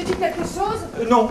J'ai dit quelque chose Euh, non.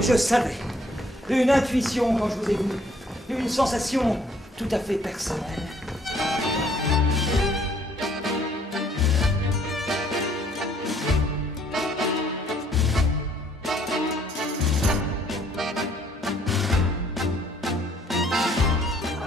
Je savais. Une intuition quand je vous ai vu. Une sensation tout à fait personnelle.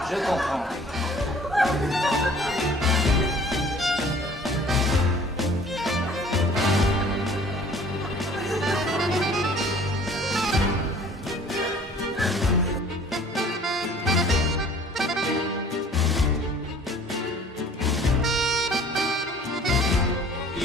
Je comprends.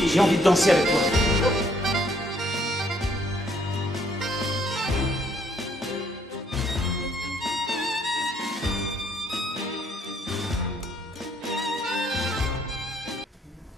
J'ai envie de danser avec toi.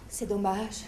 C'est dommage.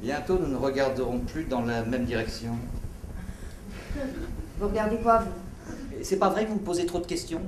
Bientôt, nous ne regarderons plus dans la même direction. Vous regardez quoi, vous? C'est pas vrai que vous me posez trop de questions?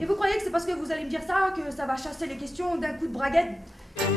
Et vous croyez que c'est parce que vous allez me dire ça que ça va chasser les questions d'un coup de braguette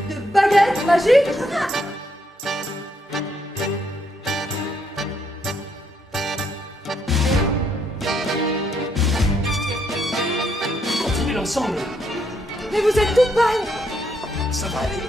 De baguette magique? Continuez l'ensemble. Mais vous êtes tout pâle Ça va aller.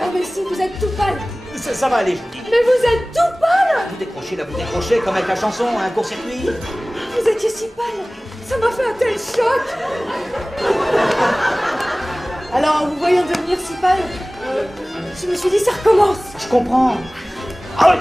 Oh mais si, vous êtes tout pâle Ça, ça va aller. Mais vous êtes tout pâle Vous décrochez là, vous décrochez comme avec la chanson, un court-circuit. Vous étiez si pâle Ça m'a fait un tel choc Alors, en vous voyant devenir si pâle, euh, je me suis dit ça recommence Je comprends. Ah oui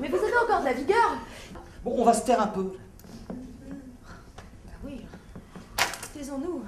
Mais vous avez encore de la vigueur Bon, on va se taire un peu. Ah oui, taisons-nous.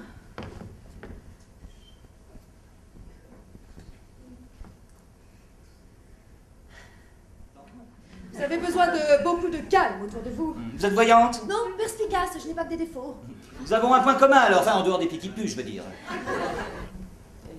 Vous avez besoin de beaucoup de calme autour de vous. Vous êtes voyante? Non, perspicace, je n'ai pas que des défauts. Nous avons un point commun alors, enfin en dehors des pieds puent, je veux dire.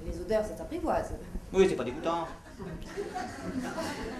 Les odeurs, ça s'apprivoise. Oui, c'est pas dégoûtant.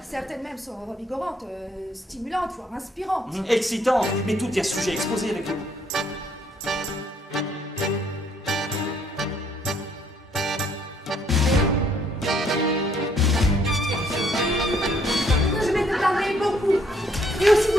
Certaines même sont revigorantes, euh, stimulantes, voire inspirantes. Hum, Excitant, mais tout est sujet exposé avec vous.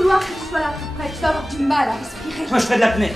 Vouloir que tu sois là tout près. Tu vas avoir du mal à respirer. Moi, je fais de l'apnée.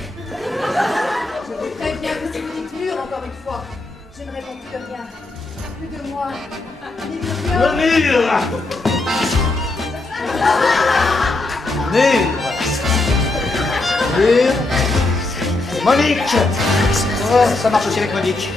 Je vous préviens que si vous dites mur encore une fois, je ne réponds plus de rien. Plus de moi, ni de Le rien. mur Mur Mur Monique Oh, ça marche aussi avec Monique.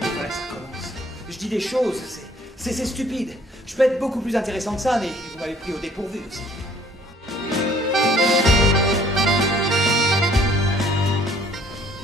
Voilà, ça commence. Je dis des choses, c'est- c'est stupide. Je peux être beaucoup plus intéressant que ça, mais vous m'avez pris au dépourvu aussi.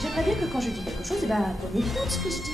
J'aimerais bien que quand je dis quelque chose, eh ben, qu'on écoute ce que je dis.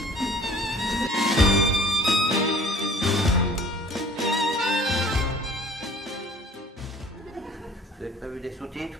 Vous avez prévu des sous-titres?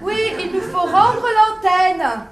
Oui, il nous faut rendre l'antenne.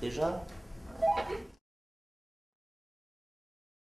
Déjà?